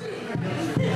Two.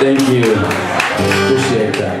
Thank you. Appreciate that.